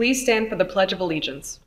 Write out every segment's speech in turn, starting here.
Please stand for the Pledge of Allegiance.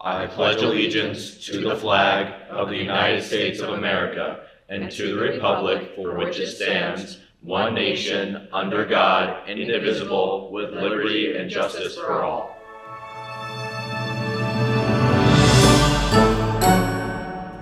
I pledge allegiance to the flag of the United States of America and to the republic for which it stands, one nation, under God, indivisible, with liberty and justice for all.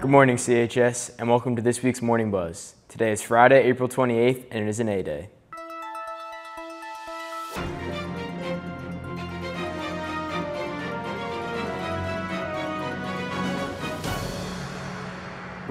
Good morning, CHS, and welcome to this week's Morning Buzz. Today is Friday, April 28th, and it is an A Day.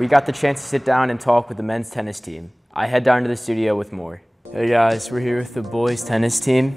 We got the chance to sit down and talk with the men's tennis team. I head down to the studio with more. Hey guys, we're here with the boys tennis team.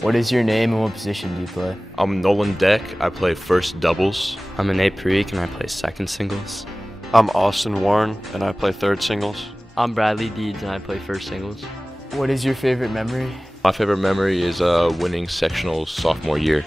What is your name and what position do you play? I'm Nolan Deck. I play first doubles. I'm Nate Parikh and I play second singles. I'm Austin Warren and I play third singles. I'm Bradley Deeds and I play first singles. What is your favorite memory? My favorite memory is uh, winning sectionals sophomore year.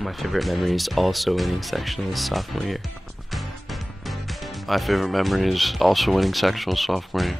My favorite memory is also winning sectionals sophomore year. My favorite memory is also winning sectional sophomore year.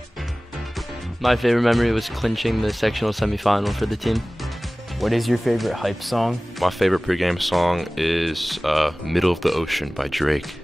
My favorite memory was clinching the sectional semifinal for the team. What is your favorite hype song? My favorite pregame song is uh, Middle of the Ocean by Drake.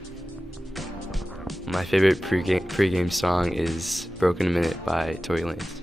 My favorite pregame, pregame song is Broke in a Minute by Tory Lanez.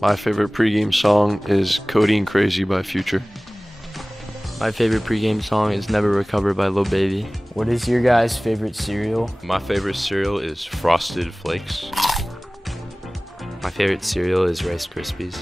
My favorite pregame song is Codeine Crazy by Future. My favorite pregame song is Never Recover by Lil Baby. What is your guys' favorite cereal? My favorite cereal is Frosted Flakes. My favorite cereal is Rice Krispies.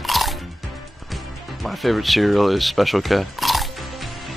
My favorite cereal is Special K.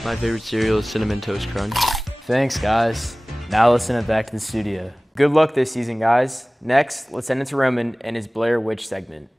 My favorite cereal is Cinnamon Toast Crunch. Thanks, guys. Now let's send it back to the studio. Good luck this season, guys. Next, let's send it to Roman and his Blair Witch segment.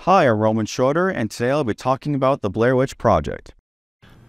Hi, I'm Roman Schroeder, and today I'll be talking about the Blair Witch Project.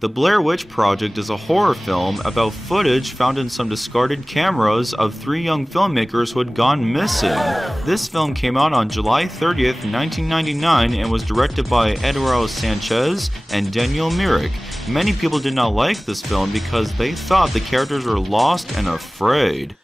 The Blair Witch Project is a horror film about footage found in some discarded cameras of three young filmmakers who had gone missing. This film came out on July 30th, 1999 and was directed by Eduardo Sanchez and Daniel Myrick. Many people did not like this film because they thought the characters were lost and afraid.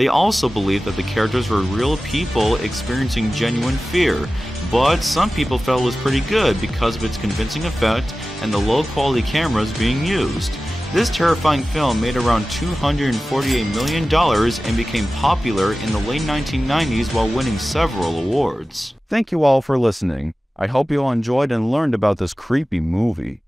They also believed that the characters were real people experiencing genuine fear, but some people felt it was pretty good because of its convincing effect and the low quality cameras being used. This terrifying film made around $248 million and became popular in the late 1990s while winning several awards. Thank you all for listening. I hope you all enjoyed and learned about this creepy movie.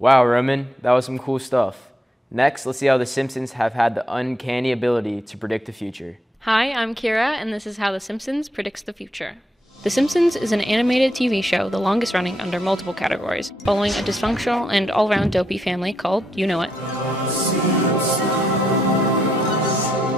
Wow, Roman, that was some cool stuff. Next, let's see how The Simpsons have had the uncanny ability to predict the future. Hi, I'm Kira, and this is how The Simpsons predicts the future. The Simpsons is an animated TV show, the longest running under multiple categories, following a dysfunctional and all round dopey family called You Know It.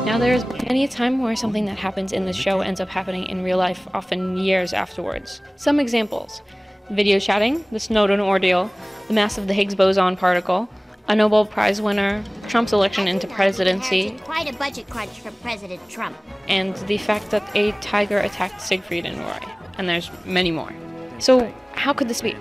Now, there's many a time where something that happens in the show ends up happening in real life, often years afterwards. Some examples video chatting, the Snowden ordeal, the mass of the Higgs boson particle, a Nobel Prize winner, Trump's election into presidency, quite a budget crunch for President Trump, and the fact that a tiger attacked Siegfried and Roy. And there's many more. So, how could this be?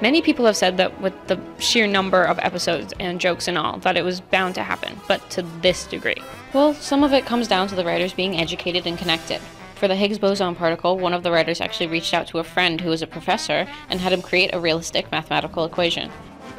Many people have said that with the sheer number of episodes and jokes and all, that it was bound to happen, but to this degree. Well, some of it comes down to the writers being educated and connected. For the Higgs boson particle, one of the writers actually reached out to a friend who was a professor and had him create a realistic mathematical equation.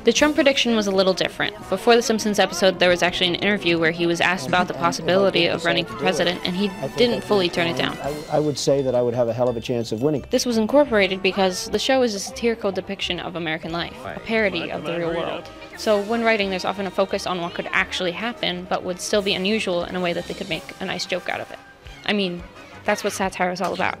The Trump prediction was a little different. Before the Simpsons episode, there was actually an interview where he was asked about the possibility of running for president, and he didn't fully turn it down. I would say that I would have a hell of a chance of winning. This was incorporated because the show is a satirical depiction of American life, a parody of the real world. So when writing, there's often a focus on what could actually happen, but would still be unusual in a way that they could make a nice joke out of it. I mean, that's what satire is all about.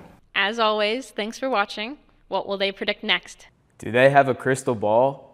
As always, thanks for watching. What will they predict next? Do they have a crystal ball?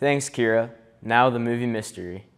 Thanks, Kira. Now the movie mystery.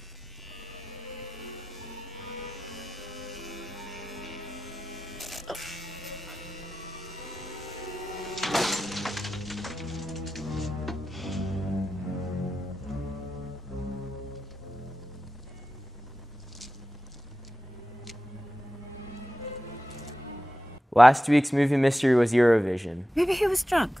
Last week's movie mystery was Eurovision. Maybe he was drunk.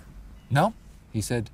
No, he said,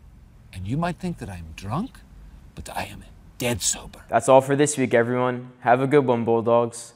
and you might think that I'm drunk, but I am dead sober. That's all for this week, everyone. Have a good one, Bulldogs.